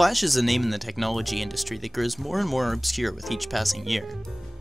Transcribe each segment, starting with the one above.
Flash is a name in the technology industry that grows more and more obscure with each passing year.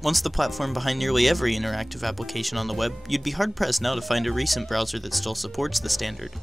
Once the platform behind nearly every interactive application on the web, you'd be hard-pressed now to find a recent browser that still supports the standard.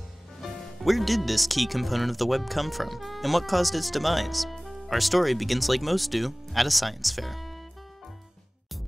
Where did this key component of the web come from, and what caused its demise? Our story begins like most do, at a science fair.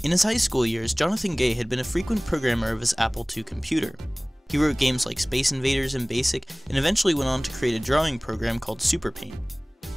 In his high school years, Jonathan Gay had been a frequent programmer of his Apple II computer. He wrote games like Space Invaders and BASIC, and eventually went on to create a drawing program called SuperPaint.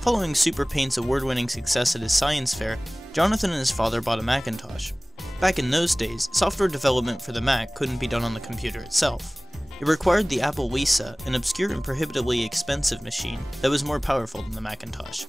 Following SuperPaint's award-winning success at his science fair, Jonathan and his father bought a Macintosh. Back in those days, software development for the Mac couldn't be done on the computer itself. It required the Apple Lisa, an obscure and prohibitively expensive machine that was more powerful than the Macintosh.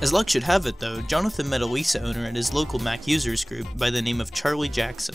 As luck should have it though, Jonathan met a Lisa owner at his local Mac users group by the name of Charlie Jackson.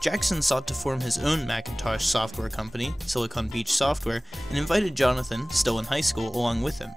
Jackson sought to form his own Macintosh software company, Silicon Beach Software, and invited Jonathan, still in high school, along with him.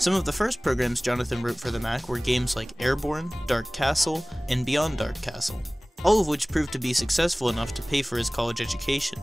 Some of the first programs Jonathan wrote for the Mac were games like Airborne, Dark Castle, and Beyond Dark Castle, all of which proved to be successful enough to pay for his college education.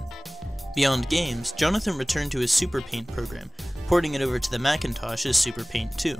Beyond games, Jonathan returned to his SuperPaint program, porting it over to the Macintosh as SuperPaint 2.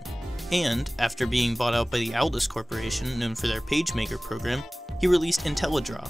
And, after being bought out by the Aldus Corporation, known for their PageMaker program, he released IntelliDraw.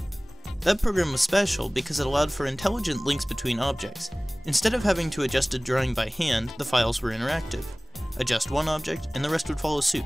That program was special because it allowed for intelligent links between objects. Instead of having to adjust a drawing by hand, the files were interactive adjust one object, and the rest would follow suit.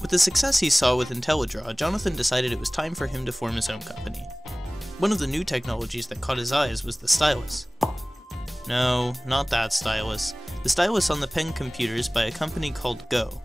With the success he saw with IntelliDraw, Jonathan decided it was time for him to form his own company. One of the new technologies that caught his eyes was the stylus. No, not that stylus. The stylus on the pen computers by a company called Go.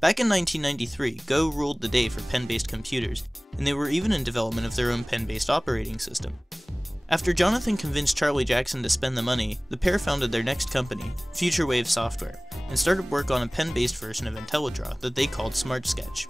Back in 1993, Go ruled the day for pen-based computers, and they were even in development of their own pen-based operating system. After Jonathan convinced Charlie Jackson to spend the money, the pair founded their next company, FutureWave Software, and started work on a pen-based version of IntelliDraw that they called SmartSketch.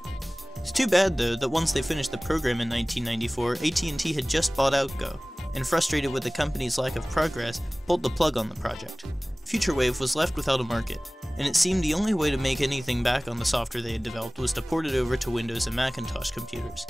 It's too bad though that once they finished the program in 1994, AT&T had just bought out Go, and frustrated with the company's lack of progress, pulled the plug on the project. FutureWave was left without a market, and it seemed the only way to make anything back on the software they had developed was to port it over to Windows and Macintosh computers.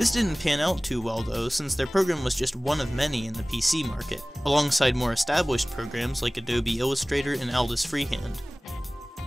This didn't pan out too well though, since their program was just one of many in the PC market, alongside more established programs like Adobe Illustrator and Aldus Freehand.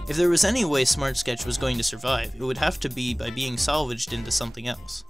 If there was any way SmartSketch was going to survive, it would have to be by being salvaged into something else.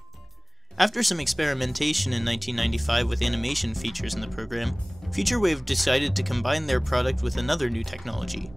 After some experimentation in 1995 with animation features in the program, FutureWave decided to combine their product with another new technology,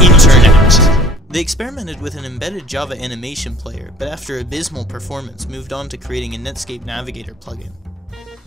Internet. They experimented with an embedded Java animation player, but after abysmal performance moved on to creating a Netscape Navigator plugin.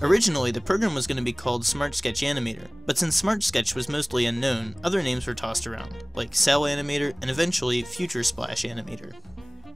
Originally, the program was going to be called Smart Sketch Animator, but since Smart Sketch was mostly unknown, other names were tossed around, like Cel Animator and eventually Future Splash Animator.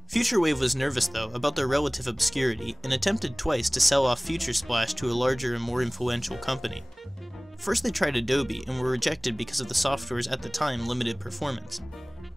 FutureWave was nervous though about their relative obscurity and attempted twice to sell off Future Splash to a larger and more influential company. First they tried Adobe and were rejected because of the software's at the time limited performance,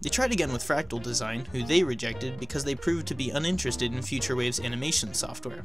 they tried again with Fractal Design, who they rejected because they proved to be uninterested in FutureWave's animation software.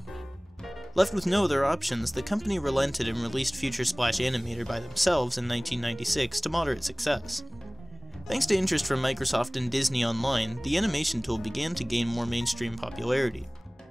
Left with no other options, the company relented and released Future Splash Animator by themselves in 1996 to moderate success. Thanks to interest from Microsoft and Disney Online, the animation tool began to gain more mainstream popularity.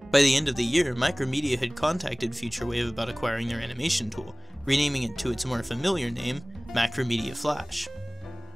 By the end of the year, Macromedia had contacted FutureWave about acquiring their animation tool, renaming it to its more familiar name, Macromedia Flash.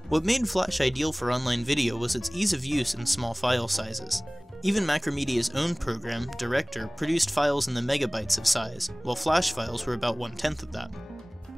What made Flash ideal for online video was its ease of use and small file sizes. Even Macromedia's own program, Director, produced files in the megabytes of size, while Flash files were about one-tenth of that.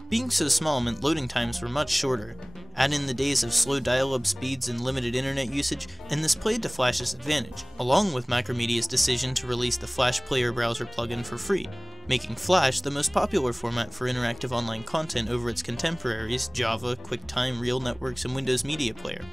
Being so small meant loading times were much shorter. Add in the days of slow dial-up speeds and limited internet usage, and this played to Flash's advantage, along with Macromedia's decision to release the Flash Player Browser plugin for free, making Flash the most popular format for interactive online content over its contemporaries Java, QuickTime, Real Networks, and Windows Media Player.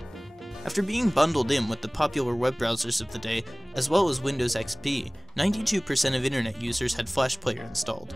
After being bundled in with the popular web browsers of the day, as well as Windows XP, 92% of internet users had Flash Player installed.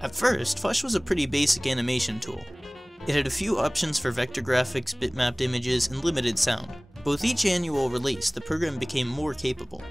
At first, Flash was a pretty basic animation tool. It had a few options for vector graphics, bitmapped images, and limited sound, but with each annual release, the program became more capable.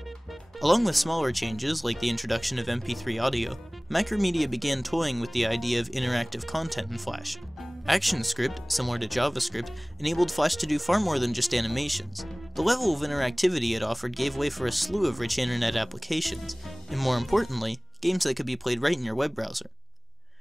Along with smaller changes, like the introduction of MP3 audio, Macromedia began toying with the idea of interactive content in Flash. ActionScript, similar to JavaScript, enabled Flash to do far more than just animations. The level of interactivity it offered gave way for a slew of rich internet applications, and more importantly, games that could be played right in your web browser.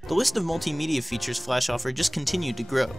The list of multimedia features Flash offered just continued to grow.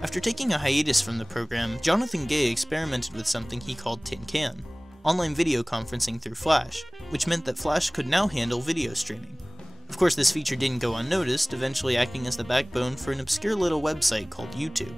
After taking a hiatus from the program, Jonathan Gay experimented with something he called Tin Can, online video conferencing through Flash, which meant that Flash could now handle video streaming. Of course, this feature didn't go unnoticed, eventually acting as the backbone for an obscure little website called YouTube.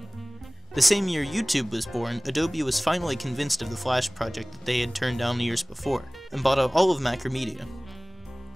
The same year YouTube was born, Adobe was finally convinced of the Flash project that they had turned down years before, and bought out all of Macromedia.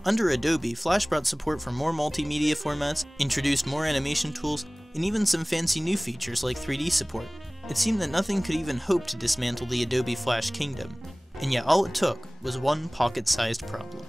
Under Adobe, Flash brought support for more multimedia formats, introduced more animation tools, and even some fancy new features like 3D support. It seemed that nothing could even hope to dismantle the Adobe Flash kingdom, and yet all it took was one pocket-sized problem.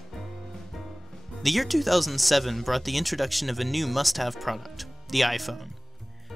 The year 2007 brought the introduction of a new must-have product, the iPhone.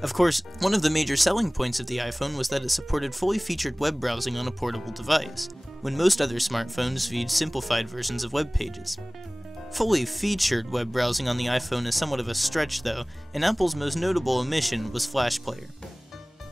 Of course, one of the major selling points of the iPhone was that it supported fully featured web browsing on a portable device, when most other smartphones viewed simplified versions of web pages. Fully featured web browsing on the iPhone is somewhat of a stretch though, and Apple's most notable omission was Flash Player.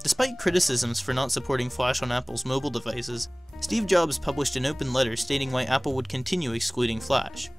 Despite criticisms for not supporting Flash on Apple's mobile devices, Steve Jobs published an open letter stating why Apple would continue excluding Flash.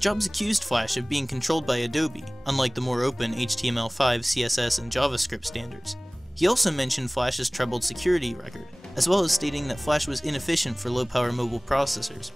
Jobs accused Flash of being controlled by Adobe, unlike the more open HTML5, CSS, and JavaScript standards. He also mentioned Flash's troubled security record, as well as stating that Flash was inefficient for low-power mobile processors.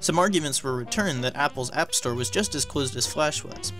Some arguments were returned that Apple's App Store was just as closed as Flash was.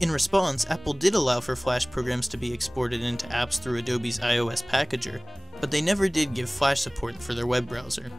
In response, Apple did allow for Flash programs to be exported into apps through Adobe's iOS packager, but they never did give Flash support for their web browser.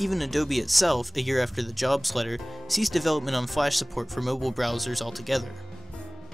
Even Adobe itself, a year after the Jobs letter, ceased development on Flash support for mobile browsers altogether.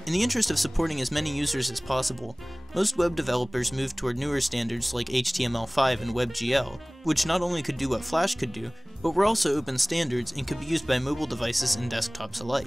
In the interest of supporting as many users as possible, most web developers moved toward newer standards like HTML5 and WebGL, which not only could do what Flash could do, but were also open standards and could be used by mobile devices and desktops alike.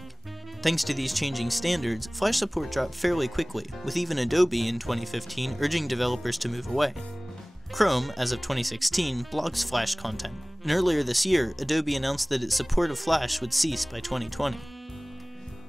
Thanks to these changing standards, Flash support dropped fairly quickly, with even Adobe in 2015 urging developers to move away. Chrome, as of 2016, blocks Flash content, and earlier this year, Adobe announced that its support of Flash would cease by 2020.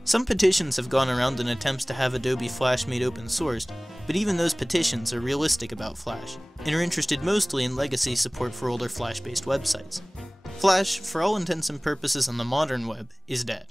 Some petitions have gone around in attempts to have Adobe Flash made open sourced, but even those petitions are realistic about Flash, and are interested mostly in legacy support for older Flash-based websites. Flash, for all intents and purposes on the modern web, is dead.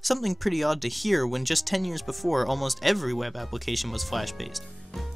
Something pretty odd to hear when just 10 years before almost every web application was Flash-based,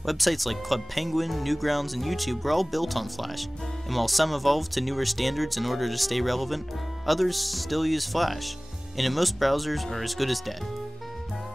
Websites like Club Penguin, Newgrounds, and YouTube were all built on Flash, and while some evolved to newer standards in order to stay relevant, others still use Flash, and in most browsers are as good as dead.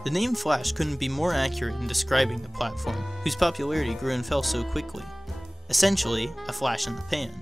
The name Flash couldn't be more accurate in describing the platform, whose popularity grew and fell so quickly. Essentially, a flash in the pan.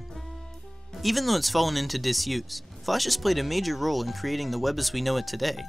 Even though it's fallen into disuse, Flash has played a major role in creating the web as we know it today.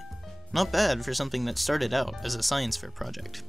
Not bad for something that started out as a science fair project.